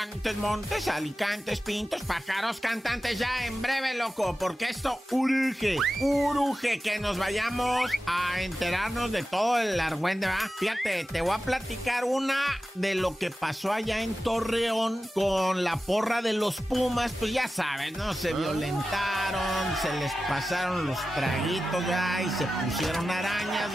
Montes, montes, alicantes, pintos, pájaros, cantantes, ya en breve, loco, porque esto urge, urge que nos vayamos a enterarnos de todo el argüende, ¿va? Fíjate, te voy a platicar una de lo que pasó allá en Torreón con la porra de los Pumas, pues ya sabes, ¿no? Se violentaron, se les pasaron los traguitos, ya, y se pusieron arañas,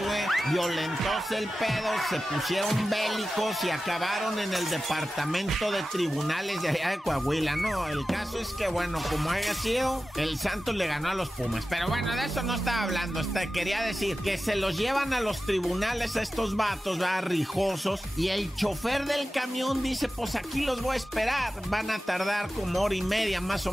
güey. Violentóse el pedo, se pusieron bélicos y acabaron en el departamento de tribunales de allá de Coahuila, ¿no? El caso es que, bueno, como haya sido, el Santos le ganó a los Pumas. Pero bueno, de eso no estaba hablando. Quería decir que se los llevan a los tribunales a estos vatos, va, rijosos. Y el chofer del camión dice, pues aquí los voy a esperar. Van a tardar como hora y media, más o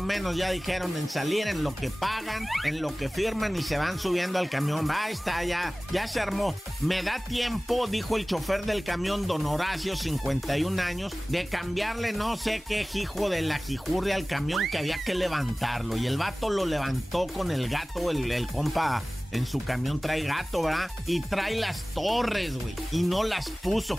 menos, ya dijeron, en salir, en lo que pagan, en lo que firman y se van subiendo al camión. Va, está, ya, ya se armó. Me da tiempo, dijo el chofer del camión, don Horacio, 51 años, de cambiarle no sé qué hijo de la jijurria al camión que había que levantarlo. Y el vato lo levantó con el gato, el, el compa en su camión trae gato, ¿verdad? Y trae las torres, güey. Y no las puso.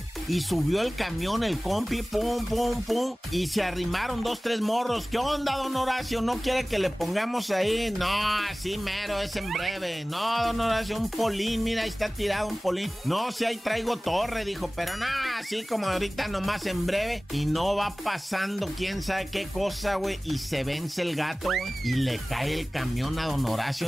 Y subió el camión, el compi, pum, pum, pum. Y se arrimaron dos, tres morros. ¿Qué onda, don Horacio? ¿No quiere que le pongamos ahí? No, así mero, es en breve. No, don Horacio, un polín, mira, ahí está tirado un polín. No, si ahí traigo torre, dijo, pero nada, así como ahorita nomás en breve. Y no va pasando quién sabe qué cosa, güey. Y se vence el gato, güey. Y le cae el camión a don Horacio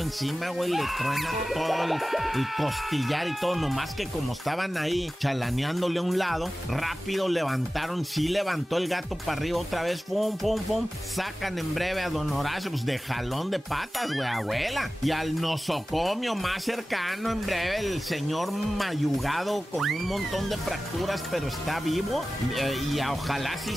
encima, güey. Le truena todo el, costillar y todo, nomás que como estaban ahí chalaneándole a un lado, rápido levantaron, sí levantó el gato para arriba otra vez, pum, pum, pum, sacan en breve a don Horacio, pues de jalón de patas, güey, abuela, y al nosocomio más cercano, en breve, el señor mayugado con un montón de fracturas, pero está vivo, eh, y ojalá sí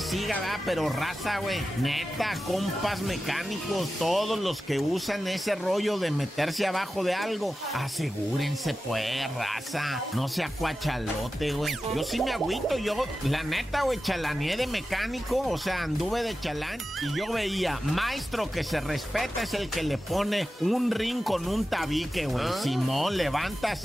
siga, ¿verdad? pero raza, güey, neta, compas mecánicos, todos los que usan ese rollo de meterse abajo de algo, asegúrense, pues, raza. No sea cuachalote, güey. Yo sí me agüito, yo, la neta, güey, chalaneé de mecánico, o sea, anduve de chalán y yo veía, maestro que se respeta es el que le pone un ring con un tabique, güey. Simón, levantas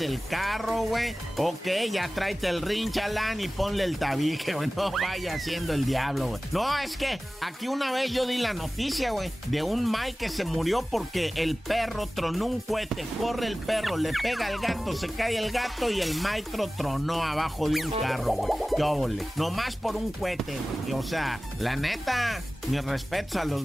el carro, güey. Ok, ya tráete el ring, chalán, y ponle el tabique, güey. No vaya haciendo el diablo, güey. No, es que aquí una vez yo di la noticia, güey, de un Mike que se murió porque el perro tronó un cohete, corre el perro, le pega al gato, se cae el gato y el maestro tronó abajo de un carro, güey. ¡Qué óvole! Nomás por un cohete, güey. O sea, la neta, mis respetos a los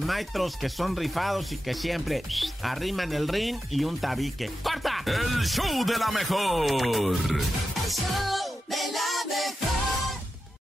maestros que son rifados y que siempre arriman el ring y un tabique. ¡Corta! El show de la mejor.